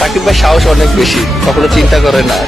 সাকিব ভাই সাহস অনেক বেশি, কখনো চিন্তা করে না।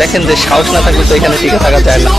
দেখেন যে সাহস না থাকলে তো এখানে টিকে থাকা যায় না।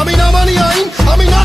আমি না মানি আইন, আমি না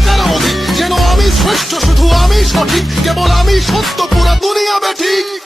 যেন আমি শ্রেষ্ঠ, শুধু আমি সঠিক, কেবল আমি সত্য, পুরা দুনিয়া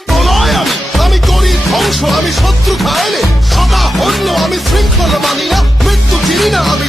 প্রলয় আমি আমি করি ধ্বংস, আমি শত্রু খাইলে, সদা হন্য আমি শৃঙ্খলা মানি না, মৃত্যু চিনি না, আমি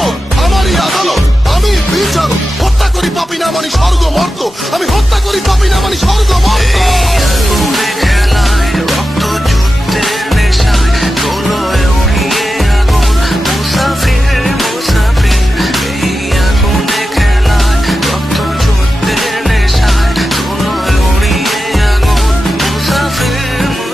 বিশ্বাসঘাত আমারই আদালত আমি বিচারক হত্যা করি পাপি না মানি স্বর্গ মর্ত। আমি